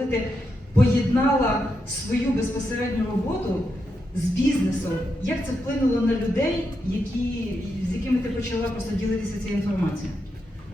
коли ти поєднала свою безпосередню роботу з бізнесом, як це вплинуло на людей, які, з якими ти почала просто ділитися цією інформацією?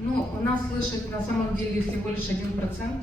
Ну, у нас слышит на самом деле всего лишь 1%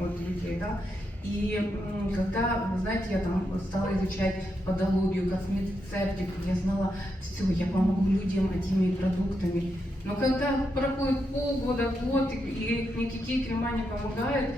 от людей, да. И м, когда, вы знаете, я там стала изучать подологию, косметицептику, я знала все, я помогу людям этими продуктами. Но когда проходит полгода, год, и, и никакие крема не помогают,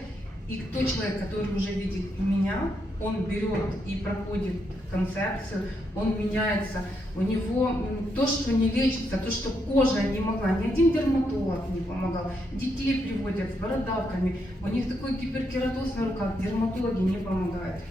и тот человек, который уже видит меня, он берет и проходит концепцию, он меняется. У него то, что не лечится, то, что кожа не могла, ни один дерматолог не помогал. Детей приводят с бородавками, у них такой гиперкератоз на руках, дерматологи не помогают.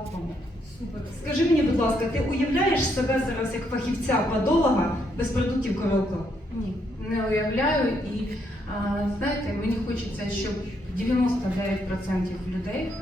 А Супер. Скажи мені, будь ласка, ти уявляєш себе зараз як фахівця-падолога без продуктів коробка? Ні, не уявляю. І а, знаєте, мені хочеться, щоб 99% людей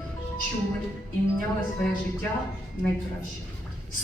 чули і міняли своє життя найкраще.